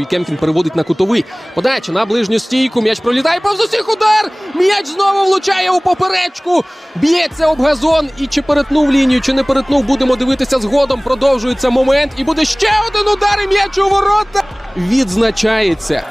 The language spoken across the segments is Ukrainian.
І Кемкін переводить на кутовий. Подача на ближню стійку. М'яч пролітає повз усіх удар. М'яч знову влучає у поперечку. Б'ється об газон. І чи перетнув лінію, чи не перетнув, будемо дивитися згодом. Продовжується момент. І буде ще один удар. І м'яч у ворота. Відзначається.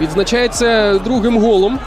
Відзначається другим голом.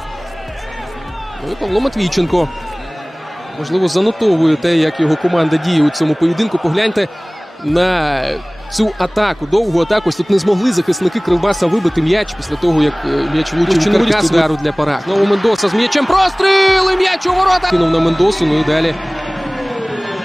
Ну і Павло Матвійченко. Можливо, занотовує те, як його команда діє у цьому поєдинку. Погляньте на цю атаку, довгу атаку. Ось Тут не змогли захисники Кривбаса вибити м'яч після того, як е, м'яч влучив Чи каркас удару для парак. Знову Мендоса з м'ячем. Простріли! М'яч у ворота! Кинув на Мендосу, ну і далі.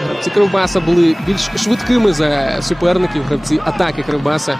Гравці Кривбаса були більш швидкими за суперників. Гравці атаки Кривбаса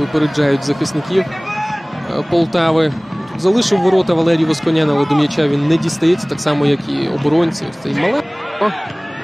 випереджають захисників е, Полтави. Тут залишив ворота Валерій Восконян, але до м'яча він не дістається, так само, як і оборонці. Ось цей мале.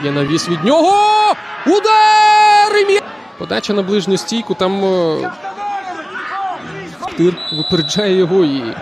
Є навіс від нього. Удар! Подача на ближню стійку. Там Тир випереджає його і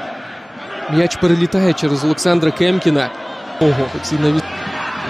м'яч перелітає через Олександра Кемкіна. Ого, цей навіс.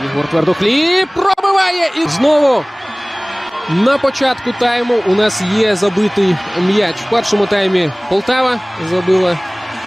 Єгор Твердохліб пробиває і знову на початку тайму у нас є забитий м'яч. В першому таймі Полтава забила